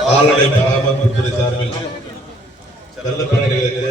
கால்நடை பராமரிப்புத்துறை சார்பில் செல்ல பிராணிகளுக்கு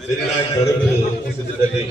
வெறிநாய் தடுப்பு ஊசி திட்டத்தை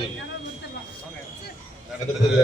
நடத்துகிற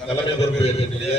தலைமை பொறுப்பு ஏற்கக்கூடிய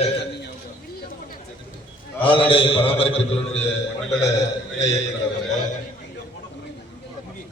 கால்நடை பராமரிப்புத்துறையினுடைய மண்டல இணை இயக்குநர்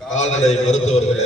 கால்நடை மருத்துவர்கள்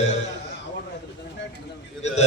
இந்த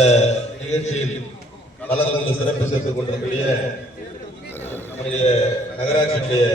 நிகழ்ச்சியில் கலந்து சிறப்பு சேர்த்துக் கொண்டிருக்கிற நம்முடைய நகராட்சியுடைய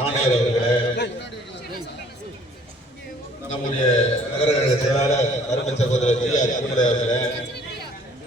ஆணையர் அவர்களே நம்முடைய நகர செயலாளர் அருமை சகோதரர் ஜி ஆர் குமரே அவர்களே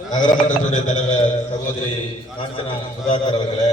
நகரமன்றத்துடைய தலைவர் சகோதரி காஞ்சனா சுதாகர் அவர்களே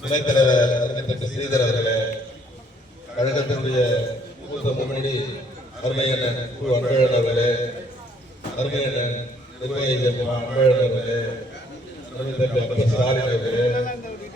துணைத் தலைவர் அருமைப்பட்ட ஸ்ரீதர் அவர்களே கழகத்தினுடைய மூத்த முன்னணி அருமையண்ணன் கு அன்பழகன் அவர்களே அருமையண்ணன் நிர்வாகி அன்பழகன் அவர்களே அருமை தம்பி அப்ப ஸ்டாலின் அவர்களே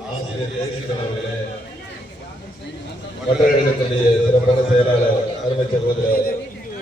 ஆசிரியர் ஜெயசீலன் அவர்களே மண்டலத்தினுடைய சிறப்பான செயலாளர் அமைச்சர் சகோதரர்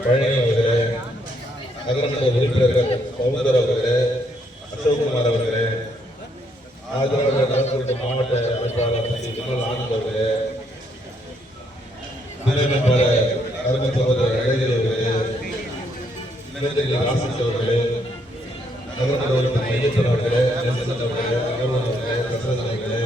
பழனி அவர்களே நகரமன்ற உறுப்பினர்கள் பவுந்தர் அவர்களே அசோக்குமார் அவர்களே ஆதரவாளர் நலத்துறை மாவட்ட அமைப்பாளர் ஸ்ரீ விமல் ஆனந்த் அவர்களே துணைமைப்பாளர் அருமை சகோதரர் அழகிரி அவர்களே இளைஞர்கள் ஆசிரியர் அவர்களே நகரமன்ற உறுப்பினர் ஐயப்பன் அவர்களே நெல்சன் அவர்களே அகர்வன் அவர்களே தசரதன் அவர்களே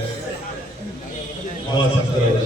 மாவா சங்கர் இந்திரஸ் அவர்களே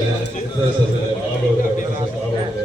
பாபு அவர்களே பாபு அவர்களே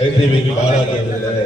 ஐடிவி பாலாஜி அவர்களே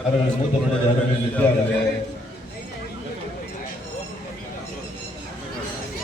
அருமை மூத்த மனிதர் அருமை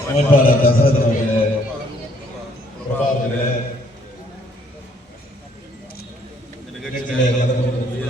அமைப்பாளர் தசரதன் நிகழ்ச்சிகளை கலந்து கொள்ளக்கூடிய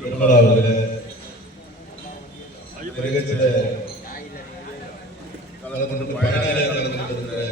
நிர்மலா அவர்களே இந்த நிகழ்ச்சியில கலந்து கொண்டு பயனாளியாக கலந்து கொண்டிருக்கிற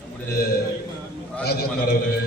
நம்முடைய ராஜகுமார் அவர்களே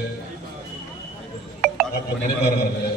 டாக்டர் மணிமாறன் அவர்களே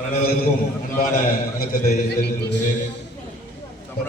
அனைவருக்கும் அன்பான வணக்கத்தை தெரிவித்துக் கொள்கிறேன்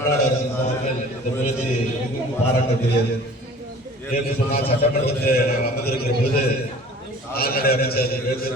தமிழ்நாடு அரசு சார்பில் இந்த முயற்சி மிகவும் பாராட்டக்கூடியது ஏன்னு சொன்னால் சட்டமன்றத்தில் நான் அமர்ந்திருக்கிற பொழுது கால்நடை அமைச்சர் கேள்வி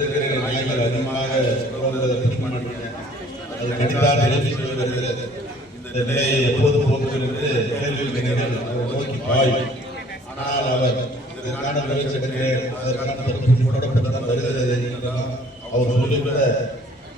இருக்கிற நாய்கள் அதிகமாக அது கடிதால் வருகிறது இந்த நிலையை எப்போது போக்குகள் என்று கேள்வி நோக்கி பாய். ஆனால் அவர் இதற்கான முயற்சி அதற்கான பொறுப்பு போடப்பட்டுதான் வருகிறது என்றெல்லாம் அவர் சொல்லிவிட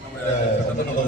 நம்முடைய சட்டமன்ற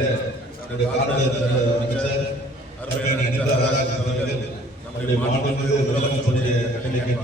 வெளியுறவு நடிகையில் காணொலி அருமையான அனிதா அவர்கள் நம்முடைய மாண்புமிகு முதலமைச்சருடைய கட்டளைக்கு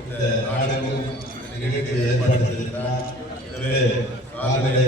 இந்த நாடகம் இந்த ஏற்பாடு செய்திருக்கிறார் எனவே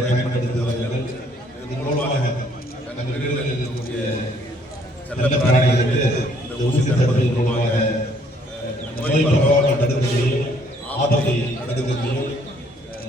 பயன்படுத்துபவர்கள் இதன் மூலமாக தங்கள் வீடுகளில் இருக்கக்கூடிய செல்ல பிராணிகளுக்கு இந்த ஊசி தடுப்பதன் மூலமாக நோய் பரவாமல் தடுக்க ஆபத்தை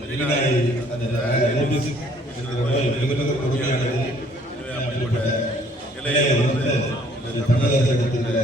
வெளிநாய் அந்த ஏபிஸ் என்கிற நோய் மிக மிக கொடுமையானது எனவே அப்படிப்பட்ட நிலையை வந்து தமிழக என்னுடைய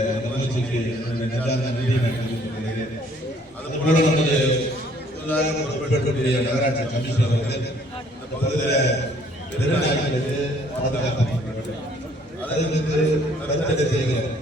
நெஞ்சார்ந்த நன்றியை நான் தெரிவித்துக் கொள்கிறேன் அதுபோல நம்முடைய புதிதாக பொறுப்பேற்கக்கூடிய நகராட்சி கமிஷனர் அவர்கள் இந்த பகுதியில் பெருநாய்களுக்கு பாதுகாப்பு வேண்டும் அதற்கு கருத்தடை செய்கிறோம்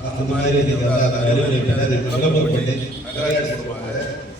அந்த மாதிரி நீங்கள் வந்து அந்த அறிவுரை விளம்பரம் பண்ணி நகராட்சி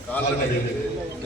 கால்நடைகளுக்கு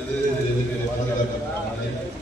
இது இதுக்கு பாதுகாப்பு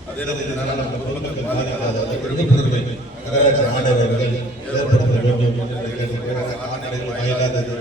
அதே நேரத்தில் நம்ம பொதுமக்கள் பாதுகாக்காத விழிப்புணர்வை நகராட்சி ஆணையர்கள் ஏற்படுத்த வேண்டும் என்று வாயிலாதது.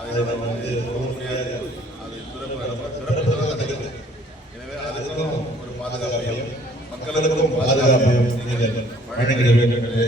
அதை நம்ம வந்து பொறுமையாக அதை சிறப்பு எனவே அதுக்கும் ஒரு பாதுகாப்பையும் மக்களுக்கும் பாதுகாப்பையும் நீங்கள் வழங்கிட வேண்டும் என்று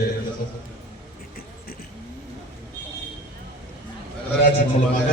நகராட்சி மூலமாக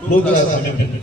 ப்ளூ அமைப்பின்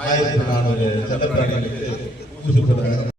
ஆயிரத்தி நானூறு செல்லப்பிராணிகளுக்கு ஊசி போடுறாங்க